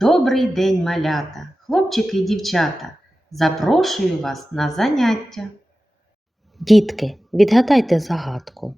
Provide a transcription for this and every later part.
Добрий день, малята, хлопчики і дівчата. Запрошую вас на заняття. Дітки, відгадайте загадку.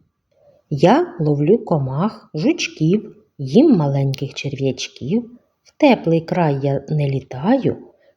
Я ловлю комах, жучків, їм маленьких черв'ячків. В теплий край я не літаю,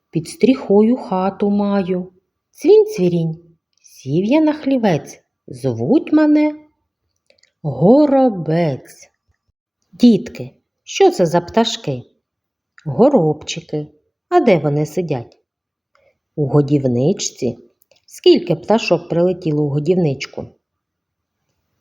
під стріхою хату маю. Цвінь цвірінь, сів я на хлівець, звуть мене Горобець. Дітки, що це за пташки? Горобчики. А де вони сидять? У годівничці. Скільки пташок прилетіло у годівничку?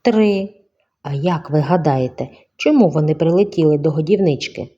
Три. А як ви гадаєте, чому вони прилетіли до годівнички?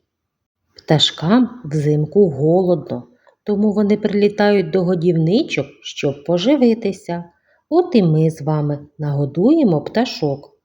Пташкам взимку голодно, тому вони прилітають до годівничок, щоб поживитися. От і ми з вами нагодуємо пташок.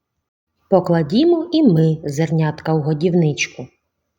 Покладімо і ми зернятка в годівничку.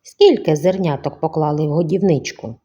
Скільки зерняток поклали в годівничку?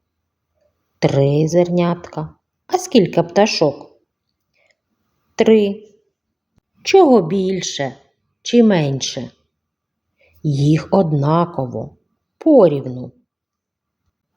Три зернятка. А скільки пташок? Три. Чого більше чи менше? Їх однаково, порівну.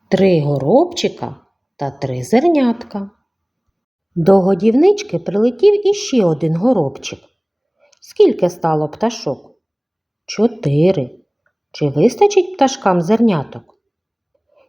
Три горобчика та три зернятка. До годівнички прилетів іще один горобчик. Скільки стало пташок? Чотири. Чи вистачить пташкам зерняток?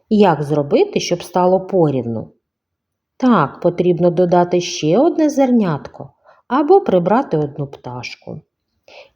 Як зробити, щоб стало порівну? Так, потрібно додати ще одне зернятко або прибрати одну пташку.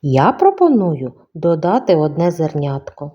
Я пропоную додати одне зернятко.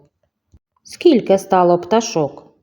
Скільки стало пташок?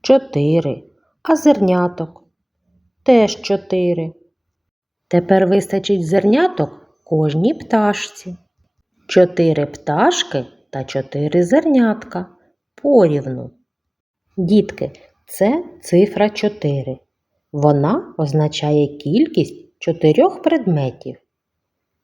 Чотири. А зерняток? Теж чотири. Тепер вистачить зерняток кожній пташці. Чотири пташки та чотири зернятка. Порівну. Дітки, це цифра 4. Вона означає кількість чотирьох предметів.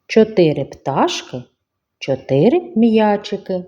Чотири пташки, чотири м'ячики.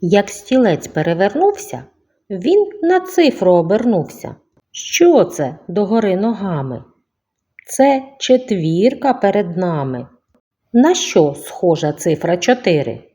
Як стілець перевернувся, він на цифру обернувся. Що це догори ногами? Це четвірка перед нами. На що схожа цифра 4?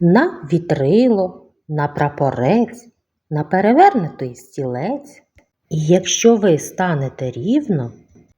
На вітрило, на прапорець, на перевернутий стілець. І якщо ви станете рівно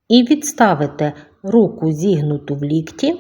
і відставите руку зігнуту в лікті,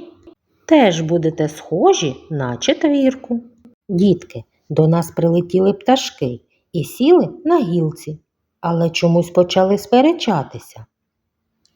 теж будете схожі на четвірку. Дітки, до нас прилетіли пташки і сіли на гілці, але чомусь почали сперечатися.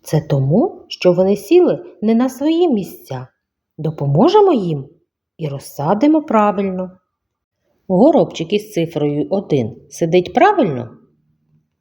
Це тому, що вони сіли не на свої місця. Допоможемо їм і розсадимо правильно. Горобчик із цифрою 1 сидить правильно?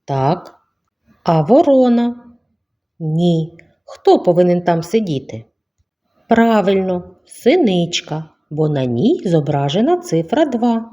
Так. А ворона? Ні. Хто повинен там сидіти? Правильно, синичка, бо на ній зображена цифра 2.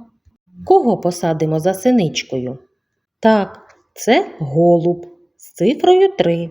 Кого посадимо за синичкою? Так, це голуб з цифрою 3.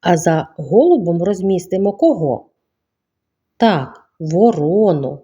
А за голубом розмістимо кого? Так, ворону.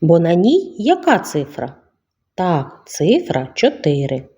Бо на ній яка цифра? Так, цифра 4.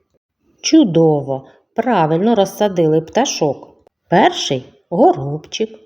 Чудово! Правильно розсадили пташок. Перший горобчик,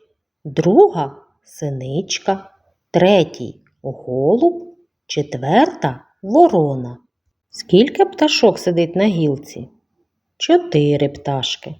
друга синичка, третій голуб, четверта ворона. Скільки пташок сидить на гілці? Чотири пташки.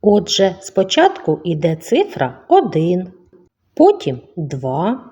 Отже, спочатку йде цифра 1, потім 2,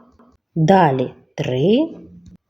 далі 3,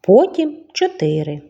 потім 4.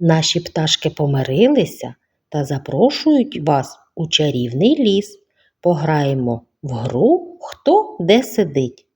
Наші пташки помирилися та запрошують вас у чарівний ліс. Пограємо в гру Хто де сидить.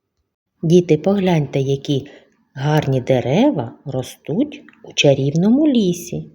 Діти, погляньте, які гарні дерева ростуть у чарівному лісі.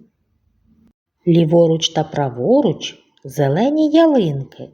Ліворуч та праворуч зелені ялинки,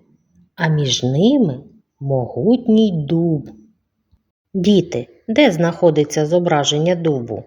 а між ними могутній дуб. Діти, де знаходиться зображення дубу?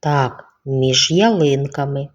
Так, між ялинками.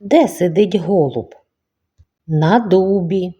Де сидить голуб? На дубі.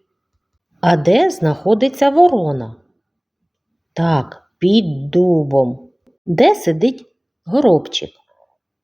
А де знаходиться ворона? Так, під дубом. Де сидить горобчик?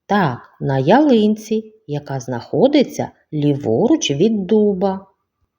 Так, на ялинці, яка знаходиться ліворуч від дуба.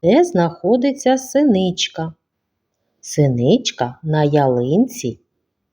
Де знаходиться синичка? Синичка на ялинці,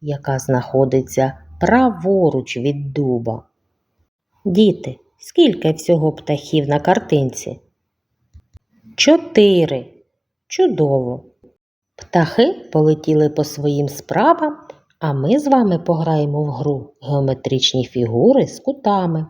яка знаходиться праворуч від дуба. Діти, скільки всього птахів на картинці? чотири. Чудово. Птахи полетіли по своїм справам, а ми з вами пограємо в гру геометричні фігури з кутами.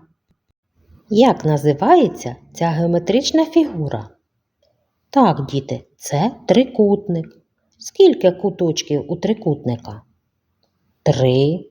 Як називається ця геометрична фігура? Так, діти, це трикутник. Скільки куточків у трикутника? Три.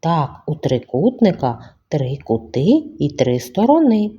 Так, у трикутника три кути і три сторони.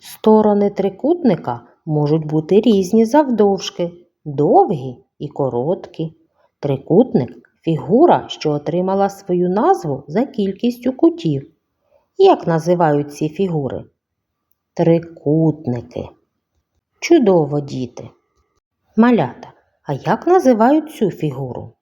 Сторони трикутника можуть бути різні завдовжки, довгі і короткі. Трикутник фігура, що отримала свою назву за кількістю кутів. Як називають ці фігури? Трикутники. Чудово, діти. Малята, а як називають цю фігуру?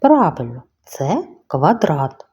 Правильно, це квадрат.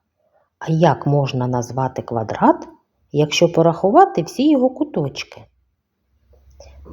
А як можна назвати квадрат, якщо порахувати всі його куточки?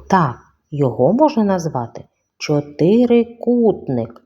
Так, його можна назвати чотирикутник.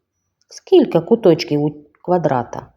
Скільки куточків у квадрата?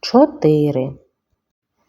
Чотири.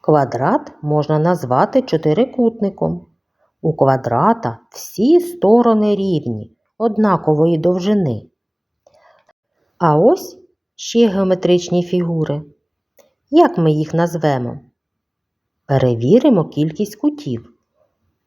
Квадрат можна назвати чотирикутником. У квадрата всі сторони рівні, однакової довжини. А ось ще геометричні фігури. Як ми їх назвемо? Перевіримо кількість кутів.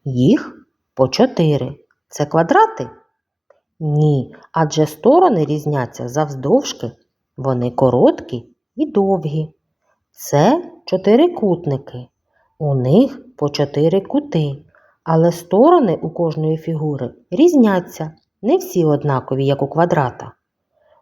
Їх по чотири. Це квадрати? Ні, адже сторони різняться завздовжки, вони короткі і довгі. Це чотирикутники. У них по чотири кути, але сторони у кожної фігури різняться, не всі однакові, як у квадрата.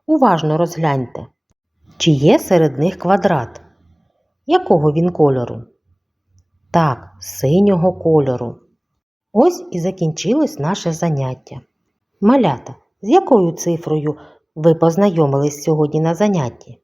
Уважно розгляньте, чи є серед них квадрат. Якого він кольору? Так, синього кольору. Ось і закінчилось наше заняття. Малята, з якою цифрою ви познайомились сьогодні на занятті?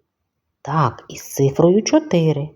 Так, із цифрою 4.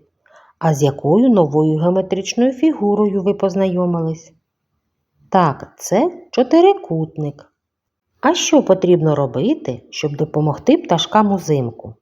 А з якою новою геометричною фігурою ви познайомились? Так, це чотирикутник. А що потрібно робити, щоб допомогти пташкам узимку?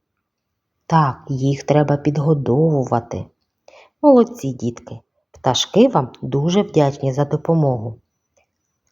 Так, їх треба підгодовувати. Молодці, дітки, пташки вам дуже вдячні за допомогу.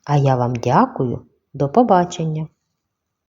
А я вам дякую. До побачення!